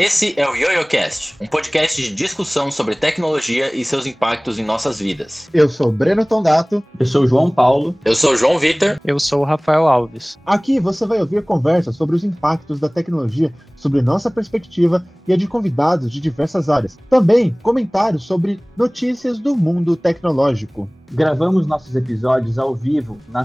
Esse é o YoYoCast, um podcast de discussão sobre tecnologia e seus impactos em nossas vidas. Eu sou Breno Tondato. Eu sou João Paulo. Eu sou João Vitor. Eu sou o Rafael Alves. Aqui você vai ouvir conversas sobre os impactos da tecnologia, sobre nossa perspectiva e a de convidados de diversas áreas. Também comentários sobre notícias do mundo tecnológico. Gravamos nossos episódios ao vivo na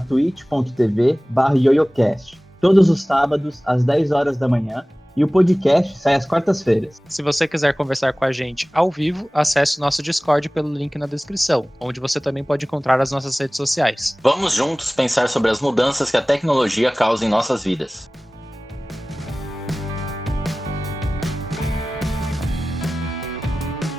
twitch.tv/yoyocast, todos os sábados às 10 horas da manhã e o podcast sai às quartas-feiras. Se você quiser conversar com a gente ao vivo, acesse o nosso Discord pelo link na descrição, onde você também pode encontrar as nossas redes sociais. Vamos juntos pensar sobre as mudanças que a tecnologia causa em nossas vidas.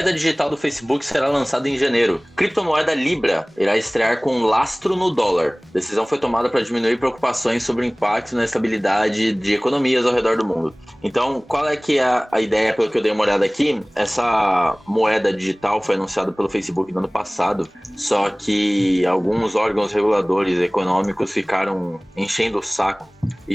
Moeda digital do Facebook será lançada em janeiro. Criptomoeda Libra irá estrear com lastro no dólar. Decisão foi tomada para diminuir preocupações sobre o impacto na estabilidade de economias ao redor do mundo. Então, qual é que é a, a ideia, pelo que eu dei uma olhada aqui? Essa moeda digital foi anunciada pelo Facebook no ano passado, só que alguns órgãos reguladores econômicos ficaram enchendo o saco e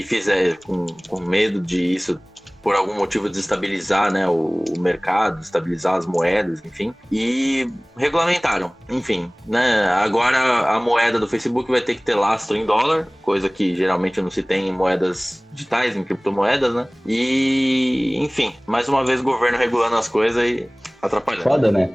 fizeram com, com medo de isso por algum motivo desestabilizar né, o, o, mercado, estabilizar as moedas, enfim, e regulamentaram. Enfim, né, agora a moeda do Facebook vai ter que ter lastro em dólar, coisa que geralmente não se tem em moedas digitais, em criptomoedas, né? E, enfim, mais uma vez o governo regulando as coisas e atrapalhando. Foda, né?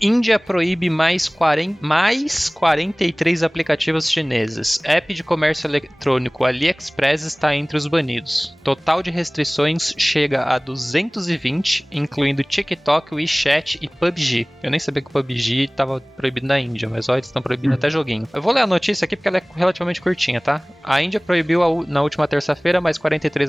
Índia proíbe mais, 40, mais 43 aplicativos chineses. App de comércio eletrônico AliExpress está entre os banidos. Total de restrições chega a 220, incluindo TikTok, WeChat e PUBG. Eu nem sabia que o PUBG estava proibido na Índia, mas olha, eles estão proibindo hum. até joguinho. Eu vou ler a notícia aqui porque ela é relativamente curtinha, tá? A Índia proibiu a, na última terça-feira mais 43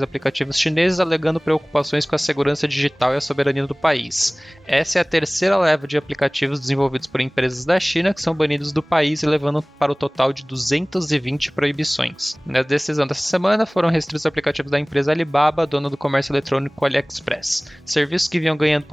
aplicativos chineses, alegando preocupações com a segurança digital e a soberania do país. Essa é a terceira leva de aplicativos aplicativos desenvolvidos por empresas da China que são banidos do país, levando para o total de 220 proibições. Na decisão dessa semana foram restritos aplicativos da empresa Alibaba, dona do comércio eletrônico AliExpress. Serviços que vinham ganhando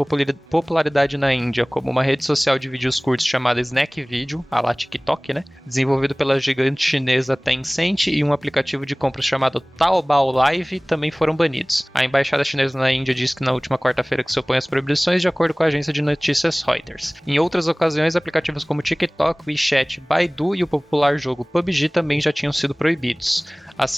popularidade na Índia, como uma rede social de vídeos curtos chamada Snack Video, a lá TikTok, né? Desenvolvido pela gigante chinesa Tencent e um aplicativo de compras chamado Taobao Live também foram banidos. A embaixada chinesa na Índia disse que na última quarta-feira que se opõe às proibições, de acordo com a agência de notícias Reuters. Em em outras ocasiões, aplicativos como TikTok, WeChat, Baidu e o popular jogo PUBG também já tinham sido proibidos. As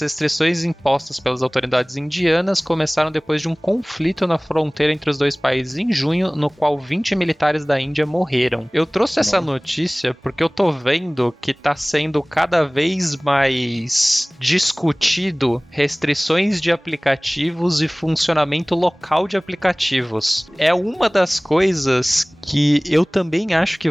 restrições impostas pelas autoridades indianas começaram depois de um conflito na fronteira entre os dois países em junho, no qual 20 militares da Índia morreram. Eu trouxe essa notícia porque eu tô vendo que tá sendo cada vez mais discutido restrições de aplicativos e funcionamento local de aplicativos. É uma das coisas que eu também acho que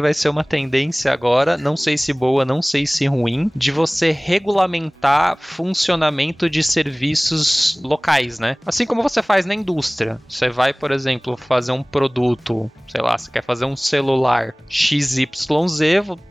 vai ser uma tendência agora, não sei se boa, não sei se ruim, de você regulamentar funcionamento de serviços locais, né? Assim como você faz na indústria. Você vai, por exemplo, fazer um produto, sei lá, você quer fazer um celular XYZ,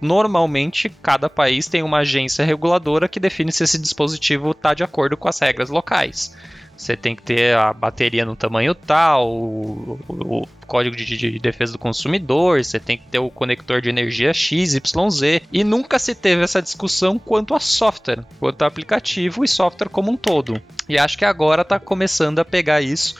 normalmente cada país tem uma agência reguladora que define se esse dispositivo está de acordo com as regras locais. Você tem que ter a bateria no tamanho tal, o, o, Código de, de, Defesa do Consumidor, você tem que ter o conector de energia X, YZ, e nunca se teve essa discussão quanto a software, quanto a aplicativo e software como um todo. E acho que agora está começando a pegar isso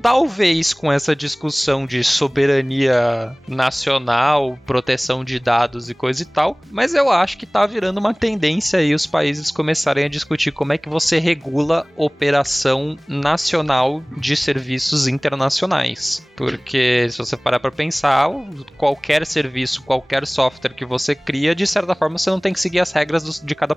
talvez com essa discussão de soberania nacional, proteção de dados e coisa e tal, mas eu acho que tá virando uma tendência aí os países começarem a discutir como é que você regula operação nacional de serviços internacionais. Porque se você parar para pensar, qualquer serviço, qualquer software que você cria, de certa forma você não tem que seguir as regras de cada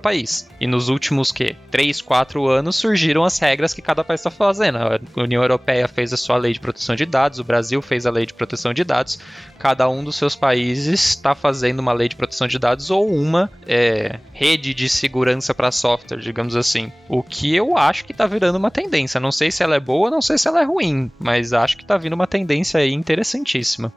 país. E nos últimos que 3, 4 anos surgiram as regras que cada país está fazendo. A União Europeia fez a sua lei de proteção de dados, o Brasil fez a lei de proteção de dados, cada um dos seus países está fazendo uma lei de proteção de dados ou uma é, rede de segurança para software, digamos assim. O que eu acho que está virando uma tendência. Não sei se ela é boa, não sei se ela é ruim, mas acho que está vindo uma tendência aí interessantíssima.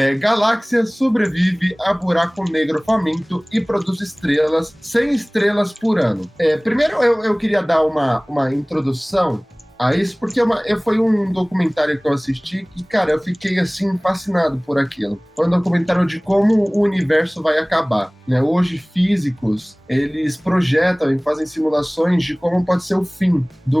É, galáxia sobrevive a buraco negro faminto e produz estrelas, 100 estrelas por ano. É, primeiro, eu, eu queria dar uma, uma introdução a isso, porque é uma, foi um documentário que eu assisti que, cara, eu fiquei assim fascinado por aquilo. Foi um documentário de como o universo vai acabar. Né? Hoje, físicos eles projetam e fazem simulações de como pode ser o fim do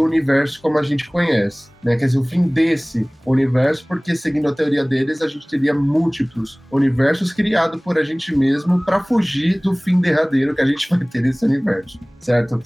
universo como a gente conhece. Né? Quer dizer, o fim desse universo, porque seguindo a teoria deles, a gente teria múltiplos universos criados por a gente mesmo para fugir do fim derradeiro que a gente vai ter nesse universo, certo?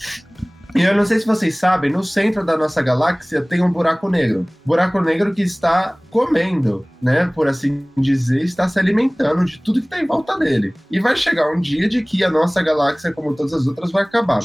E eu não sei se vocês sabem, no centro da nossa galáxia tem um buraco negro. Buraco negro que está comendo, né? Por assim dizer, está se alimentando de tudo que está em volta dele. E vai chegar um dia de que a nossa galáxia, como todas as outras, vai acabar.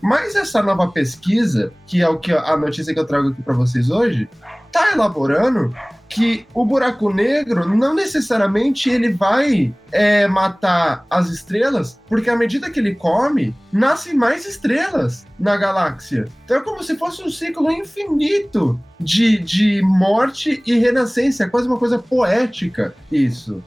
Mas essa nova pesquisa, que é o que a notícia que eu trago aqui para vocês hoje, está elaborando que o buraco negro não necessariamente ele vai é, matar as estrelas, porque à medida que ele come, nascem mais estrelas na galáxia. Então é como se fosse um ciclo infinito de, de morte e renascença. É quase uma coisa poética isso,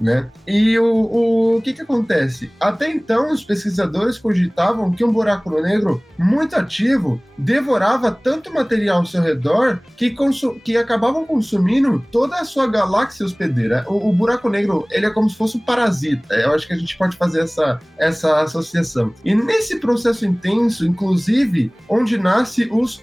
né? E o, o, o que que acontece? Até então, os pesquisadores cogitavam que um buraco negro muito ativo devorava tanto material ao seu redor que, que acabavam consumindo toda a sua galáxia hospedeira. O, o buraco negro, ele é como se fosse um parasita. Eu acho que a gente pode fazer essa, essa associação. E nesse processo intenso, inclusive, onde nasce os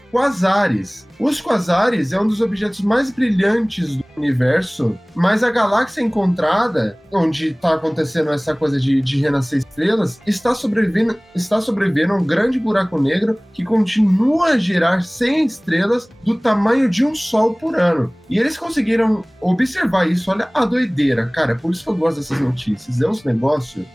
quasares. Os quasares é um dos objetos mais brilhantes do universo, mas a galáxia encontrada, onde está acontecendo essa coisa de, de renascer estrelas, está sobrevivendo, está sobrevivendo a um grande buraco negro que continua a gerar 100 estrelas do tamanho de um Sol por ano. E eles conseguiram observar isso. Olha a doideira, cara. Por isso que eu gosto dessas notícias. É uns negócios.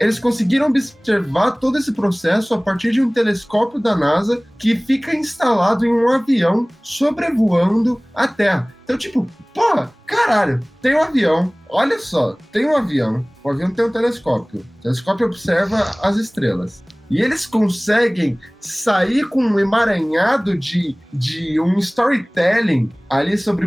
Eles conseguiram observar todo esse processo a partir de um telescópio da NASA que fica instalado em um avião sobrevoando a Terra. Então, tipo, pô, caralho, tem um avião. Olha só, tem um avião. O avião tem um telescópio. O telescópio observa as estrelas. E eles conseguem sair com um emaranhado de, de um storytelling ali sobre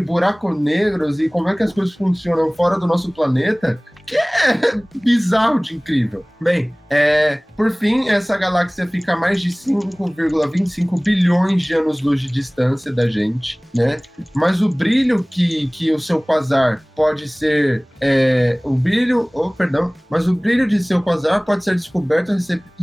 buracos negros e como é que as coisas funcionam fora do nosso planeta, que é bizarro de incrível. Bem, é, por fim, essa galáxia fica a mais de 5,25 bilhões de anos-luz de distância da gente, né? Mas o brilho que, que o seu quasar pode ser. É, o brilho. Oh, perdão. Mas o brilho de seu quasar pode ser descoberto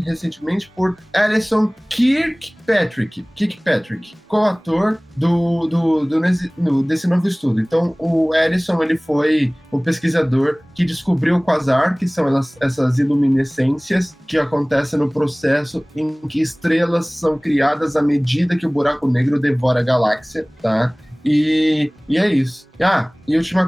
recentemente por Alison Kirkpatrick, Kirkpatrick, coautor do, do, do, do, desse novo estudo. Então, o Ellison ele foi o pesquisador que descobriu o quasar, que são elas, essas iluminescências que acontecem no processo em que estrelas são criadas à medida que o buraco negro devora a galáxia, tá? E, e é isso. Ah, e última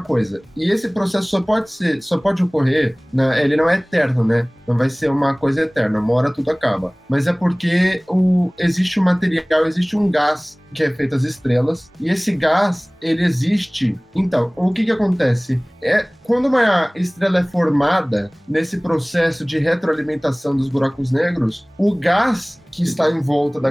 coisa. E esse processo só pode ser, só pode ocorrer, né? Ele não é eterno, né? Não vai ser uma coisa eterna. Uma hora tudo acaba. Mas é porque o, existe um material, existe um gás que é feito as estrelas e esse gás ele existe. Então, o que que acontece é quando uma estrela é formada nesse processo de retroalimentação dos buracos negros, o gás que está em volta da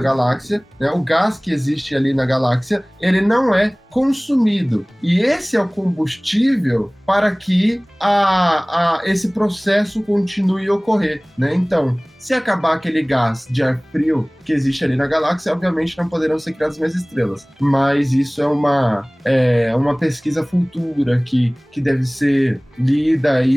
galáxia, né, o gás que existe ali na galáxia, ele não é consumido. E esse é o combustível para que a, a, esse processo continue a ocorrer. Né? Então, se acabar aquele gás de ar frio que existe ali na galáxia, obviamente não poderão ser criadas mais estrelas. Mas isso é uma, é, uma pesquisa futura que, que deve ser lida e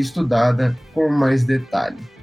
estudada com mais detalhe.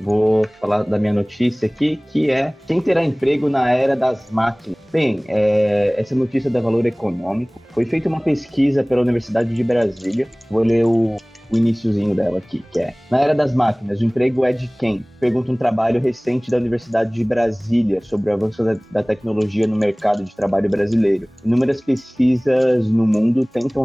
Vou falar da minha notícia aqui, que é quem terá emprego na era das máquinas. Bem, é, essa notícia da Valor Econômico foi feita uma pesquisa pela Universidade de Brasília. Vou ler o o iníciozinho dela aqui, que é Na era das máquinas, o emprego é de quem? Pergunta um trabalho recente da Universidade de Brasília sobre o avanço da, da tecnologia no mercado de trabalho brasileiro. Inúmeras pesquisas no mundo tentam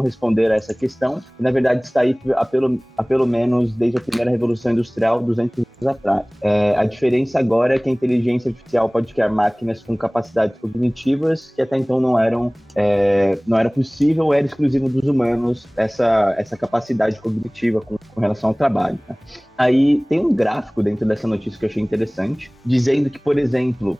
responder a essa questão, e na verdade está aí há pelo, há pelo menos desde a primeira Revolução Industrial, 200 atrás. É, a diferença agora é que a inteligência artificial pode criar máquinas com capacidades cognitivas que até então não eram, é, não era possível, era exclusivo dos humanos essa, essa capacidade cognitiva com, com relação ao trabalho. Né? Aí tem um gráfico dentro dessa notícia que eu achei interessante, dizendo que, por exemplo,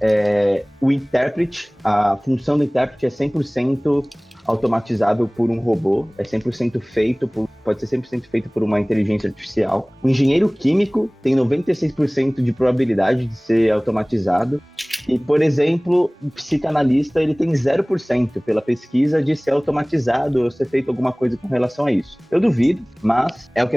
é, o intérprete, a função do intérprete é 100% automatizável por um robô, é 100% feito por, pode ser 100% feito por uma inteligência artificial. O engenheiro químico tem 96% de probabilidade de ser automatizado. E, por exemplo, o psicanalista ele tem 0% pela pesquisa de ser automatizado ou ser feito alguma coisa com relação a isso. Eu duvido, mas é o que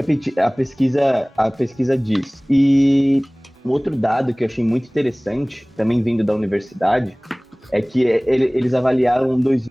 a, a pesquisa, a pesquisa diz. E um outro dado que eu achei muito interessante, também vindo da universidade, é que eles avaliaram dois,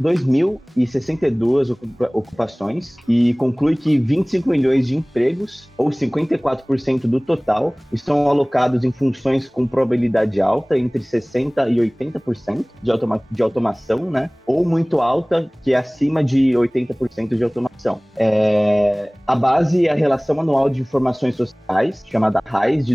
2.062 ocupações e conclui que 25 milhões de empregos, ou 54% do total, estão alocados em funções com probabilidade alta, entre 60% e 80% de, automa de automação, né? ou muito alta, que é acima de 80% de automação. É... A base é a Relação Anual de Informações Sociais, chamada RAIS, de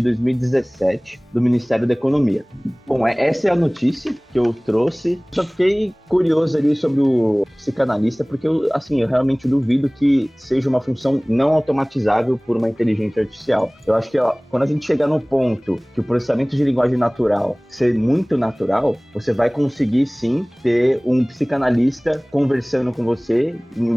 2017, do Ministério da Economia. Bom, é, essa é a notícia que eu trouxe. Só fiquei curioso ali sobre o psicanalista, porque eu, assim, eu realmente duvido que seja uma função não automatizável por uma inteligência artificial. Eu acho que ó, quando a gente chegar no ponto que o processamento de linguagem natural ser muito natural, você vai conseguir sim ter um psicanalista conversando com você em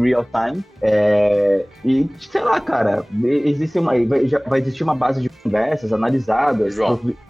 real time. É, e, sei lá, cara, existe uma, vai, vai existir uma base de conversas analisadas,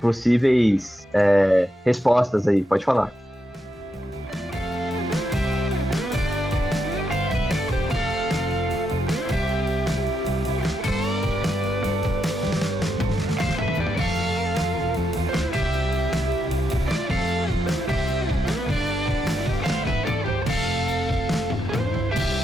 possíveis é, respostas aí. Pode falar.